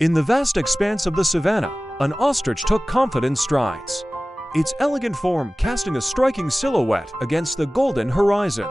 In the vast expanse of the savannah, an ostrich took confident strides, its elegant form casting a striking silhouette against the golden horizon.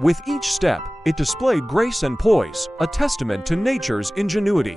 With each step, it displayed grace and poise, a testament to nature's ingenuity.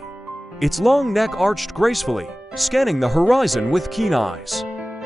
Its long neck arched gracefully, scanning the horizon with keen eyes,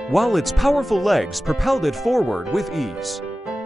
while its powerful legs propelled it forward with ease.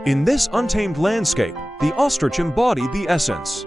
In this untamed landscape, the ostrich embodied the essence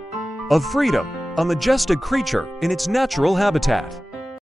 of freedom, a majestic creature in its natural habitat.